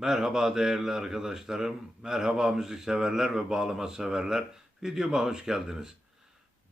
Merhaba değerli arkadaşlarım, merhaba müzik severler ve bağlama severler. Videoma hoş geldiniz.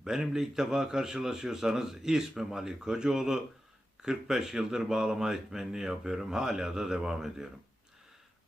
Benimle ilk defa karşılaşıyorsanız ismim Ali Kocaoğlu. 45 yıldır bağlama eğitmenliği yapıyorum. Hala da devam ediyorum.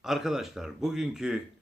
Arkadaşlar bugünkü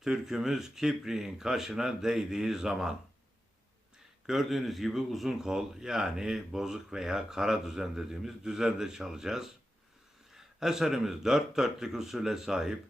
türkümüz Kipri'nin kaşına değdiği zaman. Gördüğünüz gibi uzun kol yani bozuk veya kara düzen dediğimiz düzende çalacağız. Eserimiz dört dörtlük usule sahip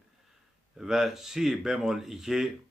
ve si bemol 2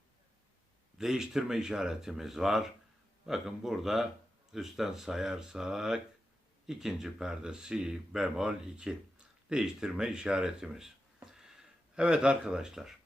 değiştirme işaretimiz var. Bakın burada üstten sayarsak ikinci perde si bemol 2 değiştirme işaretimiz. Evet arkadaşlar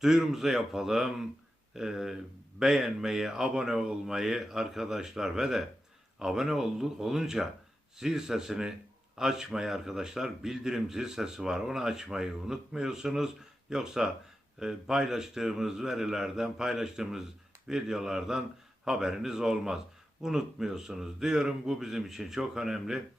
duyurumuzu yapalım. Ee, beğenmeyi, abone olmayı arkadaşlar ve de abone ol- olunca zil sesini açmayı arkadaşlar bildirim zil sesi var onu açmayı unutmuyorsunuz. Yoksa e, paylaştığımız verilerden paylaştığımız videolardan haberiniz olmaz. Unutmuyorsunuz diyorum bu bizim için çok önemli.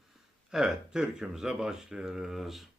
Evet türkümüze başlıyoruz.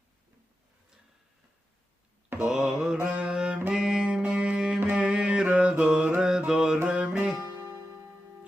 Do re mi mi mi re do re do re mi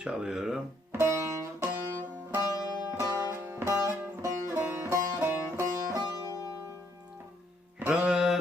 çalıyorum.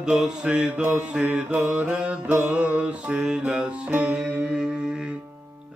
Do si do si do re do si la si.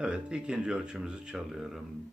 Evet ikinci ölçümüzü çalıyorum.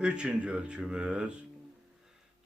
Üçüncü ölçümüz.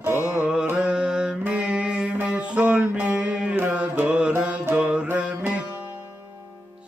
Do re mi mi sol mi re do re do re mi.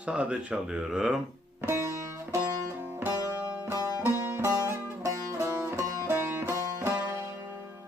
Sade çalıyorum.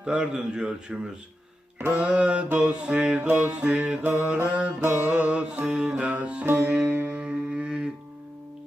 Dördüncü ölçümüz. Re do si do si do re do si la si.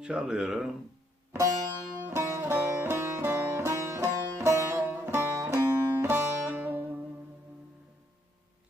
Çalıyorum.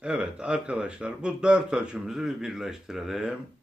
Evet arkadaşlar bu dört ölçümüzü bir birleştirelim.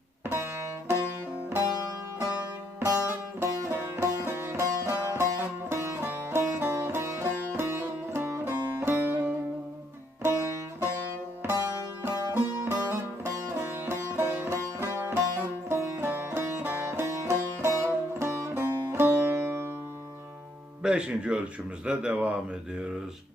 Beşinci ölçümüzle devam ediyoruz.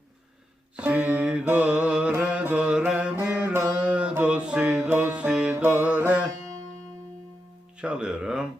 Si do re do re mi re do si do si do re çalıyorum.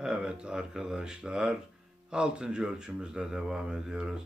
Evet arkadaşlar altıncı ölçümüzle devam ediyoruz.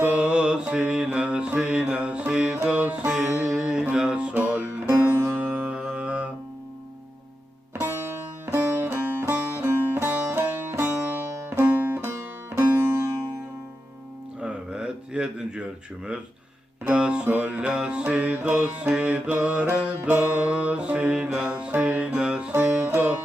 Do si la si la si do si la sol la. Yedinci ölçümüz. La, sol, la, si, do, si, do, re, do, si, la, si, la, si, do.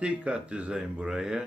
Dikkat izleyin burayı.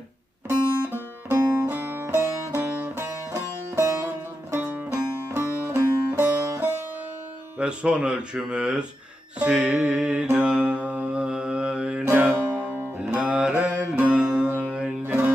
Ve son ölçümüz si, la, la, la, re, la, la.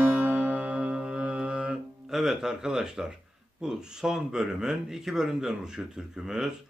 Evet arkadaşlar, bu son bölümün iki bölümden oluşuyor türkümüz.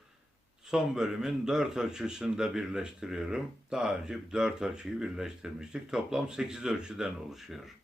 Son bölümün dört ölçüsünde birleştiriyorum. Daha önce dört ölçüyü birleştirmiştik. Toplam sekiz ölçüden oluşuyor.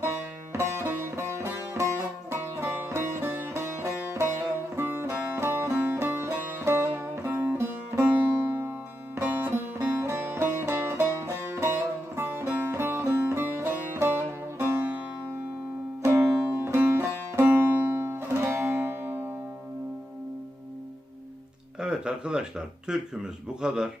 Arkadaşlar, türkümüz bu kadar.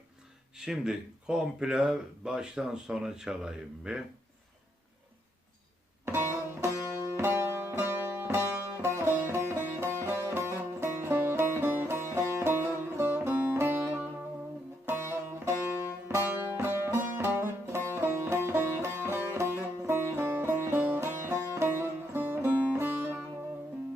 Şimdi komple baştan sona çalayım bir.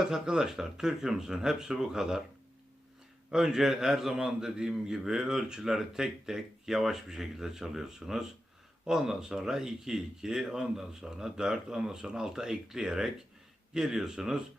Evet arkadaşlar, türkümüzün hepsi bu kadar. Önce her zaman dediğim gibi ölçüleri tek tek yavaş bir şekilde çalıyorsunuz. Ondan sonra 2-2, ondan sonra 4, ondan sonra 6 ekleyerek geliyorsunuz.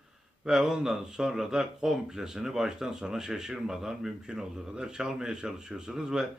Ve ondan sonra da komplesini baştan sona şaşırmadan mümkün olduğu kadar çalmaya çalışıyorsunuz ve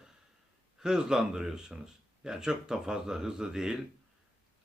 hızlandırıyorsunuz. Yani çok da fazla hızlı değil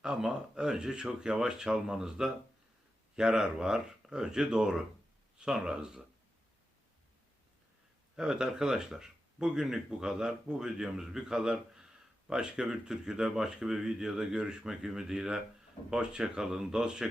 ama önce çok yavaş çalmanızda yarar var. Önce doğru, sonra hızlı. Evet arkadaşlar, bugünlük bu kadar. Bu videomuz bir kadar. Başka bir türküde, başka bir videoda görüşmek ümidiyle. Hoşça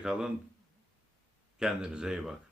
kalın. Kendinize iyi bakın.